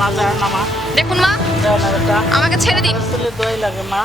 মা মা না মা দেখুন মা আমাকে ছেড়ে দিন। দই লাগে মা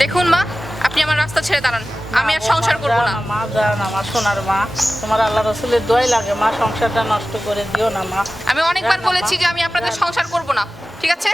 দেখুন মা আপনি আমার রাস্তা ছেড়ে দাঁড়ান। আমি আর সংসার করব না। মা যাও না মা সোনার মা তোমার আল্লাহ রসুলের দই লাগে মা সংসারটা নষ্ট করে দিও না মা। আমি অনেকবার বলেছি যে আমি আপনাদের সংসার করব না ঠিক আছে?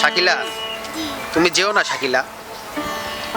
শাকিলা তুমি যেও না শাকিলা।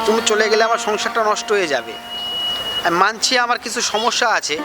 তুমি চলে গেলে আমার সংসারটা নষ্ট হয়ে যাবে। মানছি আমার কিছু সমস্যা আছে।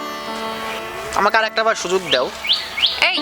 আমাকে আর একটা বার সুযোগ দাও। এই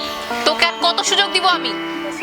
সুযোগ দিব আমি।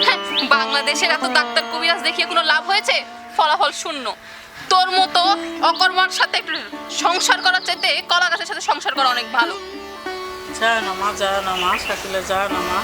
হ্যাঁ, বাংলাদেশের এত ডাক্তার কবিরাজ দেখিয়ে কোনো লাভ হয়েছে? ফলাফল শূন্য। তোর মতো অকর্মার সাথে একটু সংসার করার চাইতে কলা গাছের সাথে সংসার করা অনেক ভালো। যাও না মা যাও না মা শাকিলে যাও না মা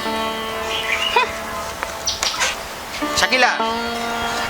শাকিলা।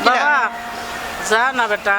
বাবা যাও না বেটা।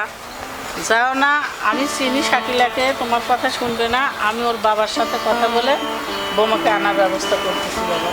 যাও না আমি চিনি শাকিলাকে তোমার কথা শুনবে না। আমি ওর বাবার সাথে কথা বলে বোমাকে আনার ব্যবস্থা করতেছি বাবা।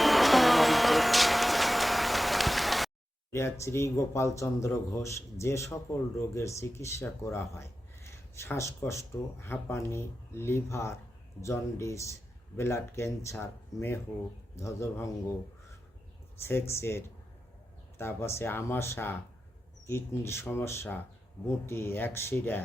শ্রী গোপালচন্দ্র ঘোষ যে সকল রোগের চিকিৎসা করা হয়, শ্বাসকষ্ট, হাঁপানি, লিভার, জন্ডিস, ব্লাড ক্যান্সার, মেহু, ধ্বজভঙ্গ, সেক্সের তারপাশে আমাশা, কিডনির সমস্যা গুটি একশিরা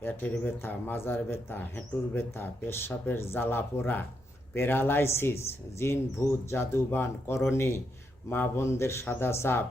পেটের ব্যথা, মাজার ব্যথা, হেঁটুর ব্যথা, পেশাবের জ্বালা পোড়া, প্যারালাইসিস, জিন, ভূত, জাদুবান, করণী, মা বোনদের সাদা চাপ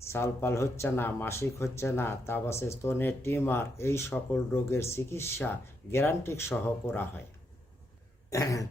সালপাল হচ্ছে না, মাসিক হচ্ছে না তাবাসে স্তনের টিউমার, এই সকল রোগের চিকিৎসা গ্যারান্টিক সহ করা হয়।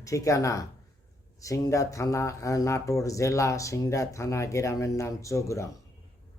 ঠিকানা, সিংড়া থানা নাটোর জেলা, সিংড়া থানা গ্রামের নাম Chaugram.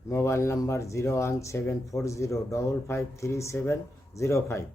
Mobile number zero one seven four zero double five three seven zero five.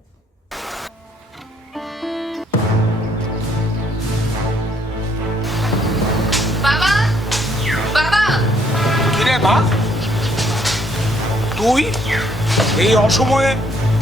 এই অসময়ে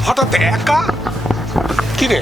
হঠাৎ একা? কিরে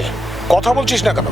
কথা বলছিস না কেন?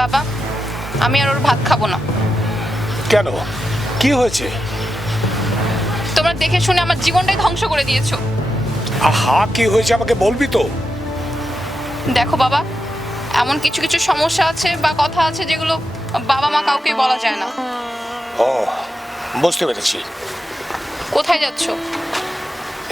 বাবা আমি আর ওর ভাত খাব না। কেন? কি হয়েছে? তোমরা দেখে শুনে আমার জীবনটাই ধ্বংস করে দিয়েছ। আহা কি হয়েছে আমাকে বলবি তো? দেখো বাবা এমন কিছু কিছু সমস্যা আছে বা কথা আছে যেগুলো বাবা মা কাউকে বলা যায় না। ও বুঝতে পেরেছি। কোথায় যাচ্ছ?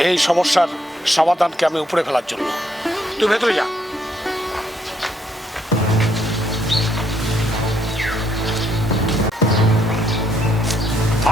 এই সমস্যার সমাধানকে আমি উপরে ফেলার জন্য। তুই ভেতরে যা।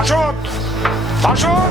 আসুন। আসুন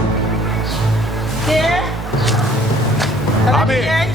আমি। এই,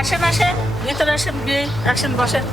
আসেন আসেন। ভিতরে আসেন বিয়ে আসেন বসেন।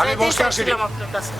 আমি এইটাই বসতে আসিনি। চাইছিলাম আপনার কাছে।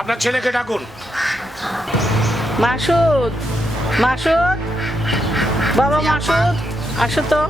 আপনার ছেলেকে ডাকুন। মাসুদ মাসুদ বাবা মাসুদ। আসো তো।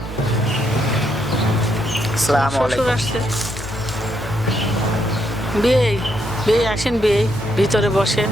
শ্বশুর আসছে। বিয়ে বিয়ে আসেন বিয়ে ভিতরে বসেন।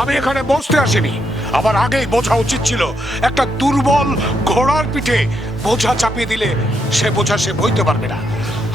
আমি এখানে বসতে আসিনি। আমার আগেই বোঝা উচিত ছিল একটা দুর্বল ঘোড়ার পিঠে বোঝা চাপিয়ে দিলে সে বোঝা সে বইতে পারবে না।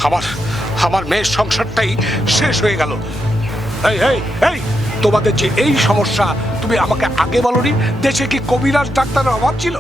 আমার আমার মেয়ের সংসারটাই শেষ হয়ে গেল। এই এই এই তোমাদের যে এই সমস্যা তুমি আমাকে আগে বলনি? দেশে কি কবিরাজ ডাক্তারের অভাব ছিল?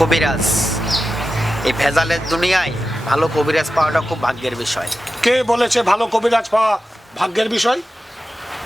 কবিরাজ। এই ভেজালের দুনিয়ায় ভালো কবিরাজ পাওয়াটা খুব ভাগ্যের বিষয়। কে বলেছে ভালো কবিরাজ পাওয়া ভাগ্যের বিষয়?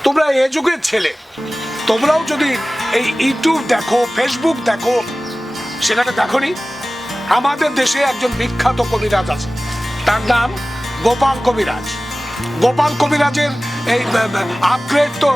তোমরা এ যুগের ছেলে। তোমরাও যদি এই ইউটিউব দেখো ফেসবুক দেখো সেখানে দেখনি? আমাদের দেশে একজন বিখ্যাত কবিরাজ আছে। তার নাম গোপাল কবিরাজ। গোপাল কবিরাজের এই আপগ্রেড তো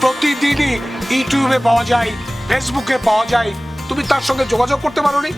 প্রতিদিনই ইউটিউবে পাওয়া যায় ফেসবুকে পাওয়া যায়। তুমি তার সঙ্গে যোগাযোগ করতে পারো নি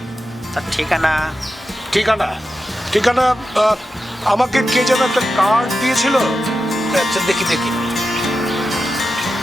তার ঠিকানা? ঠিকানা ঠিকানা আমাকে কে যেন একটা কার্ড দিয়েছিল? আচ্ছা দেখি দেখি।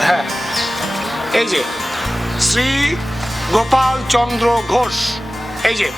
হ্যাঁ। এই যে শ্রী গোপাল চন্দ্র ঘোষ। এই যে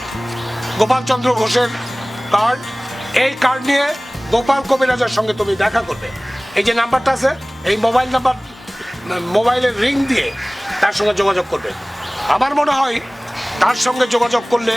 গোপাল চন্দ্র ঘোষের কার্ড এই কার্ড নিয়ে গোপাল কবিরাজের সঙ্গে তুমি দেখা করবে। এই যে নাম্বারটা আছে এই মোবাইল নাম্বার মোবাইলের রিং দিয়ে তার সঙ্গে যোগাযোগ করবে। আমার মনে হয় তার সঙ্গে যোগাযোগ করলে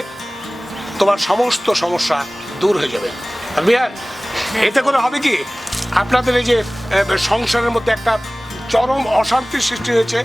তোমার সমস্ত সমস্যা দূর হয়ে যাবে। বিহার এতে করে হবে কি? আপনাদের এই যে সংসারের মধ্যে একটা চরম অশান্তির সৃষ্টি হয়েছে,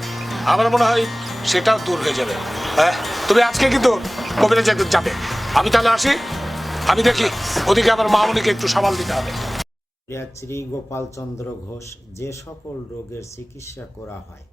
আমার মনে হয় সেটাও দূর হয়ে যাবে। হ্যাঁ? তুমি আজকে কিন্তু কবিরাজ একদিন যাবে। আমি তাহলে আসি। আমি দেখি, ওদিকে আমার মা মামনিকে একটু সামাল দিতে হবে। শ্রী গোপালচন্দ্র ঘোষ, যে সকল রোগের চিকিৎসা করা হয়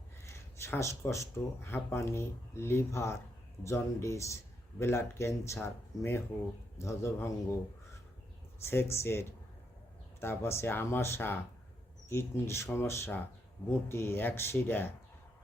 শ্বাসকষ্ট, হাঁপানি, লিভার জন্ডিস ব্লাড ক্যান্সার মেহু, ধ্বজভঙ্গ, সেক্সের, তারপরে আমাশা, কিডনির সমস্যা, গুটি একশিরা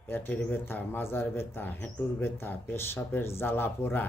পেটের ব্যথা, মাজার ব্যথা, হেঁটুর ব্যথা পেশাপের জ্বালা পোড়া,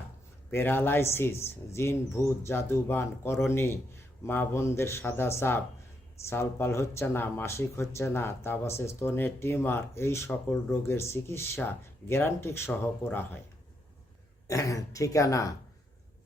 প্যারালাইসিস, জিন, ভূত, জাদুবান, করণী, মা বোনদের সাদা চাপ সালপাল হচ্ছে না, মাসিক হচ্ছে না তাবাসে স্তনের টিমার এই সকল রোগের চিকিৎসা গ্যারান্টিক সহ করা হয়। ঠিকানা,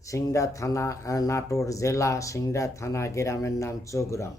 সিংড়া থানা নাটোর জেলা, সিংড়া থানা, গ্রামের নাম Chaugram.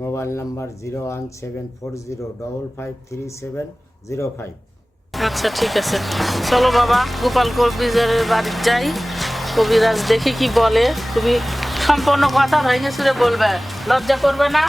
Mobile number zero one seven four zero double five three seven zero five. আচ্ছা ঠিক আছে। চলো বাবা গোপাল কবিরাজের বাড়ি যাই। কবিরাজ দেখি কি বলে, তুমি সম্পূর্ণ কথা ভেঙে সুরে বলবে। লজ্জা করবে না?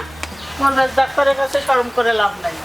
বলবে ডাক্তারের কাছে শরম করে লাভ নাই।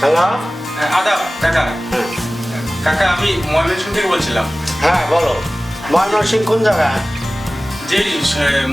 হ্যালো? হ্যাঁ, আদাব কাকা। কাকা আমি ময়মনসিং থেকে বলছিলাম। হ্যাঁ বলো। ময়মনসিং কোন জায়গায়? যে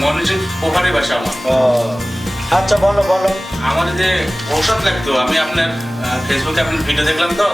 ময়মনসিং ওভারে বাসা আমার। আচ্ছা বলো বলো। আমার যে ঔষধ লাগতো আমি আপনার ফেসবুকে আপনার ভিডিও দেখলাম তো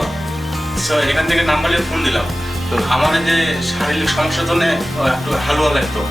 So, এখান থেকে নাম্বার নিয়ে ফোন দিলাম। আমার যে শারীরিক সমস্যার জন্য একটু হালুয়া লাগতো।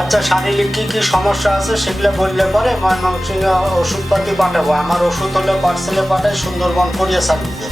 আচ্ছা শারীরিক কি কি সমস্যা আছে সেগুলো বললে পরে ময়মনসিং ওষুধপাতি পাঠাবো। আমার ওষুধ হলে পার্সেলে পাঠাই সুন্দরবন কোরিয়া সার্ভিসে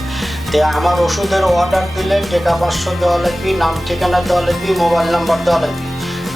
তে আমার ওষুধের অর্ডার দিলে টেকা পাঁচশো দেওয়া লাগবে নাম ঠিকানা দেওয়া লাগবে মোবাইল নাম্বার দেওয়া লাগবে।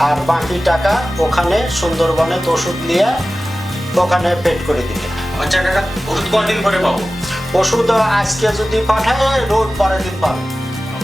আর বাকি টাকা ওখানে সুন্দরবনে ওষুধ নিয়ে ওখানে পেড করে দিবে। আচ্ছা কাকা ওষুধ কয়দিন পরে পাবো? ওষুধ আজকে যদি পাঠায় রোড পরের দিন পাবে।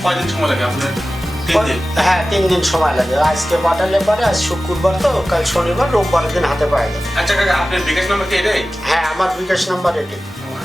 কয়দিন সময় লাগে আপনার? হ্যাঁ তিন দিন সময় লাগে। আজকে পাঠালে পারে আজ শুক্রবার তো কাল শনিবার রোববারের দিন হাতে পাওয়া যাবে। আচ্ছা কাকা আপনার বিকাশ নাম্বার কি এটাই? হ্যাঁ আমার বিকাশ নাম্বার এটি।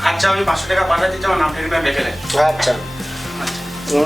আচ্ছা আমি পাঁচশো টাকা পাঠিয়ে দিচ্ছি আমার নাম ঠিকানা লিখে নেন। আচ্ছা।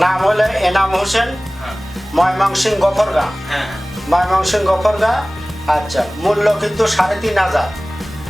নাম হলে এনাম হোসেন হ্যাঁ। ময়মনসিং গফরগা। হ্যাঁ। ময়মনসিং গফরগা। আচ্ছা মূল্য কিন্তু সাড়ে তিন হাজার।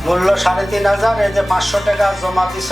মূল্য সাড়ে তিন হাজার এই যে পাঁচশো টাকা জমা দিছ।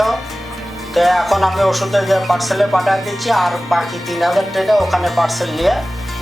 তো এখন আমি ওষুধের যে পার্সেলে পাঠিয়ে দিচ্ছি আর বাকি তিন হাজার টাকা ওখানে পার্সেল নিয়ে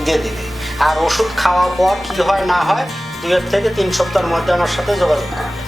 দিয়ে দিবে। আর ওষুধ খাওয়ার পর কি হয় না হয় দুয়ের থেকে তিন সপ্তাহের মধ্যে আমার সাথে যোগাযোগ করবে।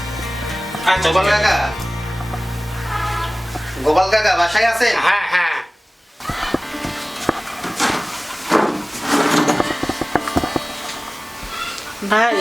আচ্ছা গোপাল কাকা। গোপাল কাকা বাসায় আছেন? হ্যাঁ হ্যাঁ। ভাই,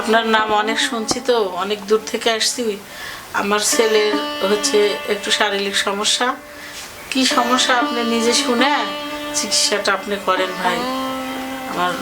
আপনার নাম অনেক শুনছি তো, অনেক দূর থেকে আসছি। আমার ছেলের হচ্ছে একটু শারীরিক সমস্যা। কি সমস্যা আপনি নিজে শুনে চিকিৎসাটা আপনি করেন ভাই। আমার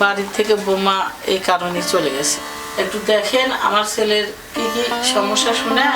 বাড়ির থেকে বোমা এই কারণে চলে গেছে। একটু দেখেন আমার ছেলের কি কি সমস্যা শুনে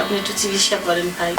আপনি একটু চিকিৎসা করেন ভাই।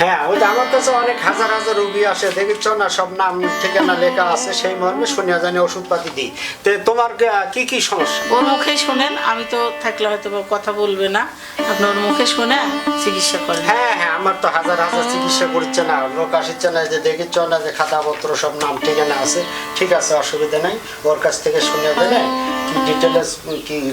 হ্যাঁ ওই যে আমার কাছে অনেক হাজার হাজার রুগী আসে দেখেছ না সব নাম ঠিকানা লেখা আছে সেই মর্মে শুনিয়া জানি ওষুধপাতি দিই। তো তোমার কি কি সমস্যা? ওর মুখে শোনেন আমি তো থাকলে হয়তো কথা বলবে না। আপনি ওর মুখে শুনে চিকিৎসা করেন। হ্যাঁ হ্যাঁ আমার তো হাজার হাজার চিকিৎসা করছে না। লোক আসছে না যে দেখেছ না যে খাতাপত্র সব নাম ঠিকানা আছে। ঠিক আছে অসুবিধা নেই। ওর কাছ থেকে শুনে দেবে কি ডিটেলস কি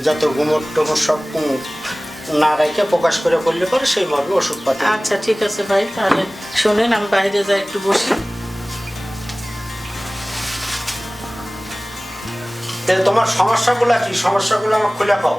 যত গুমর টুমর সব না রেখে প্রকাশ করে বললে পরে সেই মর্মে ওষুধপাতি। আচ্ছা ঠিক আছে ভাই তাহলে শোনেন আমি বাইরে যাই একটু বসি। তোমার সমস্যাগুলো কি? সমস্যাগুলো আমার খুলে পাও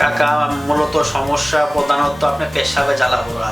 কাকা মূলত সমস্যা প্রধানত আপনার পেশাবে জ্বালা পোড়া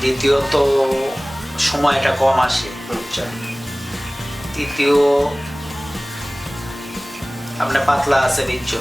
দ্বিতীয়ত সময়টা কম আসে। আচ্ছা। তৃতীয় আপনার পাতলা আছে বীর্য।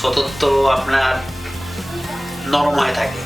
চতুর্থ আপনার নরম হয়ে থাকে।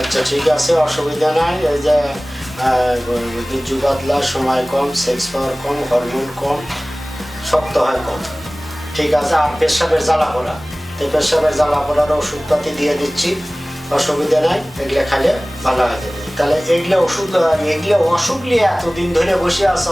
আচ্ছা ঠিক আছে, অসুবিধা নাই। এই যে বীর্য পাতলা সময় কম সেক্স পাওয়ার কম হরমোন কম, শক্ত হয় কম। ঠিক আছে, আর পেশাবের জ্বালা পোড়া। এই পেশাবের জ্বালা পোড়ার ওষুধপাতি দিয়ে দিচ্ছি। অসুবিধা নাই, এগুলো খাইলে ভালো হয়ে। যাবে তাহলে এগুলো ওষুধ, এগুলো অসুখ নিয়ে এতদিন ধরে বসে আস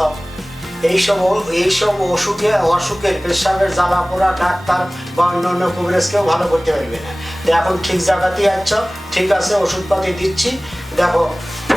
এইসব এইসব অসুখে অসুখের পেশাবের জ্বালা পোড়া ডাক্তার বা অন্য কভারেজ কেউ ভালো করতে পারবে না। এখন ঠিক জায়গাতেই আছ, ঠিক আছে, ওষুধপাতি দিচ্ছি। দেখো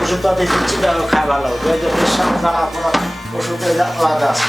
ওষুধ পাতি দিচ্ছি, দেখো খায় ভালো প্রেশার জ্বালা পড়া, ওষুধের আলাদা আছে।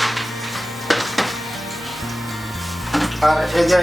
আর এই যে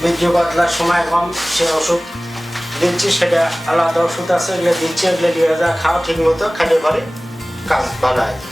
বীর্য পাতলার সময় কম সে ওষুধ দিচ্ছি, সেটা আলাদা ওষুধ আছে, এগুলো দিচ্ছি, এগুলো দিয়ে যা খাও, ঠিক মতো খাইলে পরে, কাজ ভালো কাকা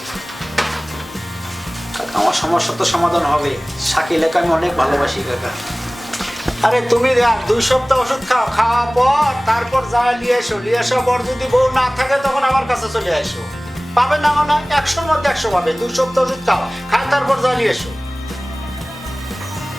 আমার সমস্যা তো সমাধান হবে। শাকিলাকে আমি অনেক ভালোবাসি, কাকা। আরে তুমি আর দুই সপ্তাহ ওষুধ খাও, খাওয়া পর তারপর যা নিয়ে এসো, নিয়ে আসার পর যদি বউ না থাকে তখন আমার কাছে চলে আসো পাবে না মানে একশোর মধ্যে একশো পাবে, দুই সপ্তাহ ওষুধ খাও, খায় তারপর যা নিয়ে এসো।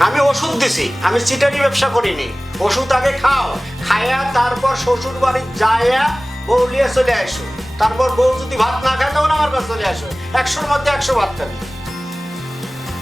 আমি ওষুধ দিছি, আমি চিটারি ব্যবসা করিনি। ওষুধ আগে খাও, খায়া তারপর শ্বশুর বাড়ি যায়া বউ নিয়ে চলে আসো তারপর বউ যদি ভাত না খায় তখন আমার কাছে চলে আসো একশোর মধ্যে একশো ভাত খাবে।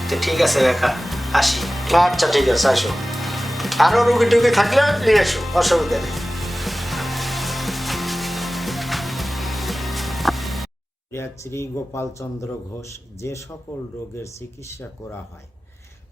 তো ঠিক আছে কাকা আসি। আচ্ছা ঠিক আছে আসো। আরও রুগী টুগি থাকলে নিয়ে এসো অসুবিধা নেই। শ্রী গোপালচন্দ্র ঘোষ যে সকল রোগের চিকিৎসা করা হয়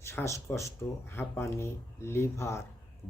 শ্বাসকষ্ট হাঁপানি লিভার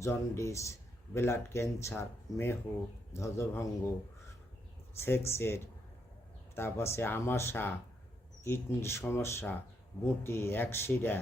জন্ডিস ব্লাড ক্যান্সার মেহু ধ্বজভঙ্গ সেক্সের তারপাশে আমাশা কিডনির সমস্যা বুটি, একশিরা,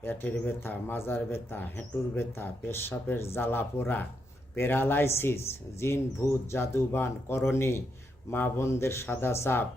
পেটের ব্যথা, মাজার ব্যথা, হেঁটুর ব্যথা, পেশাবের জ্বালা পোড়া, প্যারালাইসিস, জিন, ভূত, জাদুবান, করণী, মা বোনদের সাদা চাপ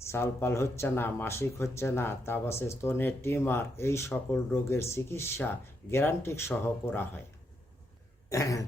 সালপাল হচ্ছে না, মাসিক হচ্ছে না, তাবাসে স্তনের টিমার এই সকল রোগের চিকিৎসা গ্যারান্টিক সহ করা হয়।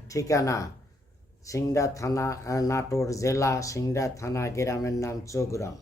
ঠিকানা, সিংড়া থানা নাটোর জেলা, সিংড়া থানা, গ্রামের নাম Chaugram.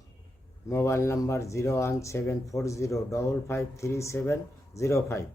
Mobile number zero one seven four zero double five three seven zero five.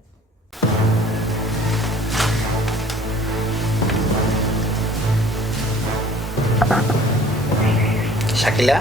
Shakila?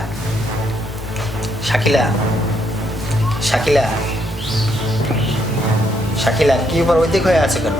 Shakila? Shakila? Shakila কি এবার ওই দিক হয়ে আছে কেন?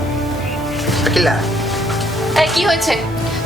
শাকিলা? এই কি হয়েছে?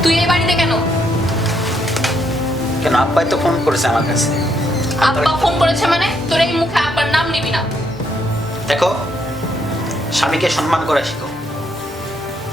তুই এই বাড়িতে কেন? কেন আব্বাই তো ফোন করেছে আমার কাছে। আব্বা ফোন করেছে মানে? তোর এই মুখে আব্বার নাম নিবি না। দেখো স্বামীকে সম্মান করে শিখো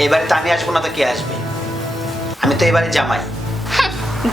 এই বাড়িতে আমি আসব না তো কে আসবে? আমি তো এবারে জামাই।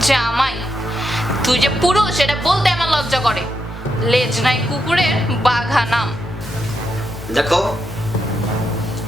জামাই। তুই যে পুরুষ এটা বলতে আমার লজ্জা করে। লেজ নাই কুকুরের বাঘা নাম। দেখো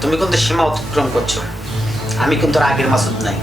তুমি কিন্তু সীমা অতিক্রম করছ। আমি কিন্তু আগের মাসুদ নাই।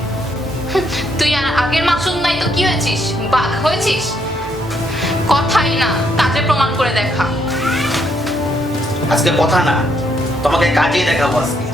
তুই আর আগের মাসুদ নাই তো কি হয়েছিস? বাঘ হয়েছিস? কথাই না কাজে প্রমাণ করে দেখা। আজকে কথা না তোমাকে কাজেই দেখাবো আজকে।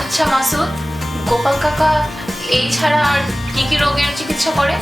আচ্ছা মাসুদ গোপাল কাকা এই ছাড়া আর কি কি রোগের চিকিৎসা করে?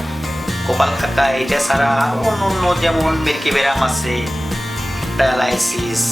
গোপাল কাকা এটা ছাড়া অন্য অন্য যেমন মিল্কি ব্যারাম আছে প্যারালাইসিস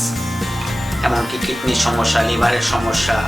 এমনকি কিডনির সমস্যা লিভারের সমস্যা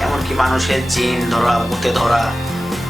এমনকি মানুষের জিন ধরা ভূতে ধরা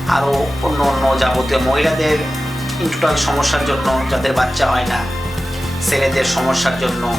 আরও অন্য অন্য যাবতীয় মহিলাদের ইন্টুটাল সমস্যার জন্য যাদের বাচ্চা হয় না ছেলেদের সমস্যার জন্য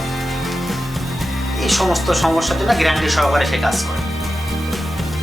এই সমস্ত সমস্যার জন্য গ্যারান্টি সহকারে সে কাজ করে।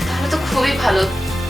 তাহলে তো খুবই ভালো।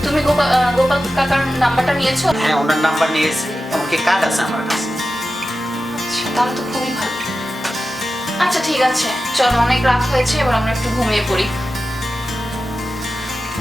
তুমি গোপাল গোপাল কাকার নাম্বারটা নিয়েছো? হ্যাঁ ওনার নাম্বার নিয়েছি। এমনকি কার্ড আছে আমার কাছে। আচ্ছা তাহলে তো খুবই ভালো। আচ্ছা ঠিক আছে। চলো অনেক রাত হয়েছে এবার আমরা একটু ঘুমিয়ে পড়ি।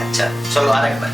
আচ্ছা চলো আরেকবার।